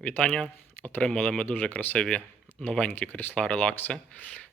Вітання! Отримали ми дуже красиві новенькі крісла релакси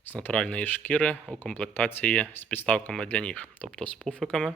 з натуральної шкіри у комплектації з підставками для ніг, тобто з пуфиками.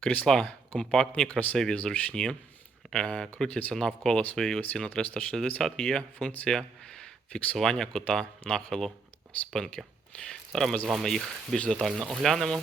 Крісла компактні, красиві, зручні. Е, Крутяться навколо своєї осі на 360. Є функція фіксування кута нахилу спинки. Зараз ми з вами їх більш детально оглянемо.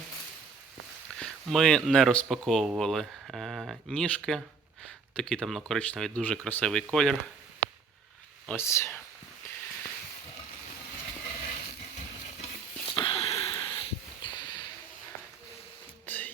Ми не розпаковували е, ніжки. Такий темно-коричневий, дуже красивий колір. Ось.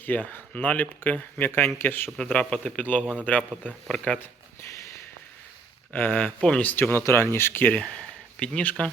Є наліпки м'якенькі, щоб не драпати підлогу, не дряпати паркет. Е, повністю в натуральній шкірі підніжка.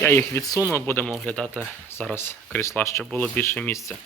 Я їх відсуну, будемо оглядати зараз крісла, щоб було більше місця.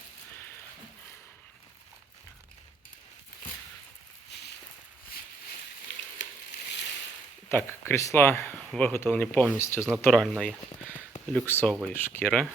Так, крісла виготовлені повністю з натуральної люксової шкіри.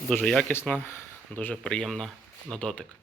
Дуже якісна, дуже приємна на дотик.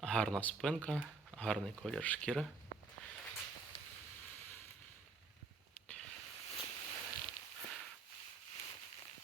Гарна спинка, гарний колір шкіри.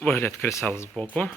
Вигляд крісел збоку.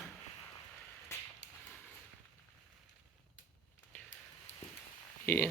І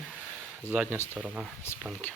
задня сторона спинки.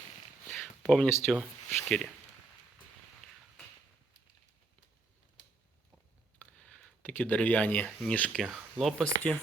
Повністю в шкірі. Такі дерев'яні ніжки лопасті.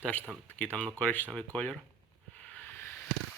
Теж там такий темно-коричневий колір.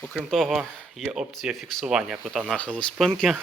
Окрім того, є опція фіксування кута нахилу спинки.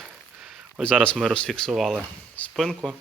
Ось зараз ми розфіксували спинку,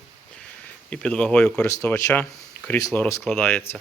і під вагою користувача крісло розкладається.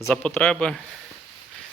За потреби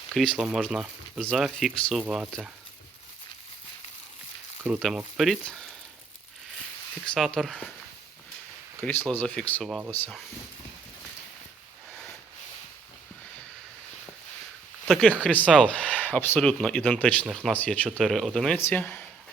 крісло можна зафіксувати. Крутимо вперед. Фіксатор. Крісло зафіксувалося. Таких крісел абсолютно ідентичних у нас є 4 одиниці.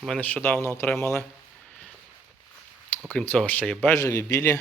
Ми нещодавно отримали. Окрім цього, ще є бежеві, білі.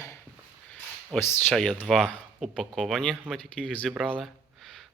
Ось ще є два упаковані, ми тільки їх зібрали,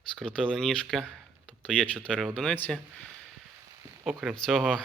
скрутили ніжки. Тобто є 4 одиниці. Окрім цього,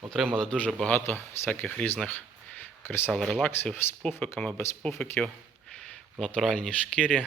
отримали дуже багато всяких різних кресел релаксів з пуфиками, без пуфиків, в натуральній шкірі,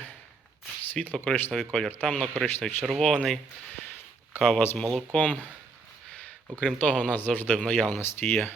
світло-коричневий колір, темно-коричневий, червоний, кава з молоком. Окрім того, у нас завжди в наявності є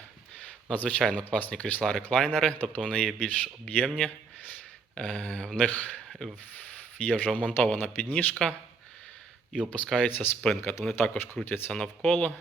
надзвичайно класні крісла реклайнери, тобто вони є більш об'ємні. Е, В них є вже вмонтована підніжка і опускається спинка. Вони також крутяться навколо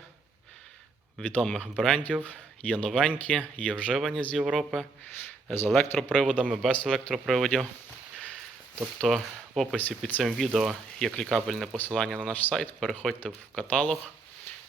відомих брендів. Є новенькі, є вживані з Європи, з електроприводами, без електроприводів. Тобто в описі під цим відео є клікабельне посилання на наш сайт. Переходьте в каталог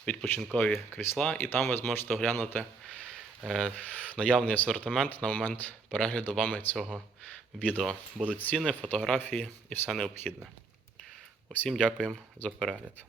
відпочинкові крісла, і там ви зможете оглянути е, наявний асортимент на момент перегляду вами цього відео. Будуть ціни, фотографії і все необхідне. Усім дякуємо за перегляд.